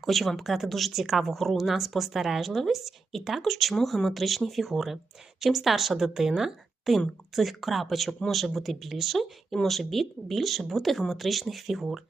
Хочу вам показати дуже цікаву гру на спостережливість і також чому геометричні фігури. Чим старша дитина, тим цих крапочок може бути більше і може більше бути геометричних фігур.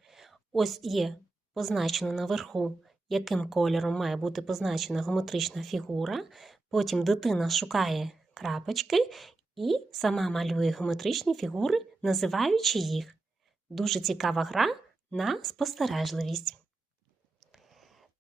Ось є позначено наверху, яким кольором має бути позначена геометрична фігура. Потім дитина шукає крапочки і сама малює геометричні фігури, називаючи їх. Дуже цікава гра на спостережливість.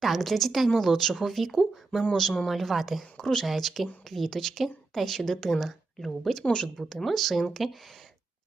Так, для дітей молодшого віку ми можемо малювати кружечки, квіточки, те, що дитина любить, можуть бути машинки.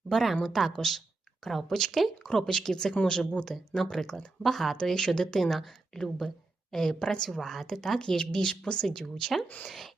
Беремо також кропочки. Кропочків цих може бути, наприклад, багато, якщо дитина любить е, працювати, так, є більш посидюча.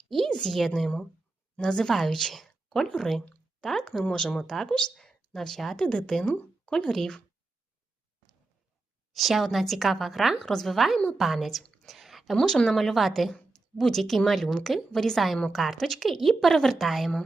І з'єднуємо, називаючи кольори. Так, ми можемо також навчати дитину кольорів. Ще одна цікава гра розвиваємо пам'ять. Е, Можемо намалювати будь-які малюнки, вирізаємо карточки і перевертаємо.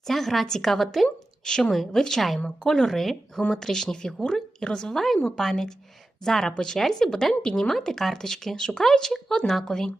Ця гра цікава тим, що ми вивчаємо кольори, геометричні фігури і розвиваємо пам'ять. Зараз по черзі будемо піднімати карточки, шукаючи однакові.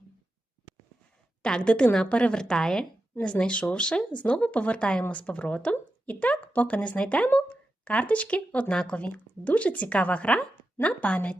Так, дитина перевертає, не знайшовши, знову повертаємо з поворотом. І так, поки не знайдемо, карточки однакові. Дуже цікава гра на пам'ять.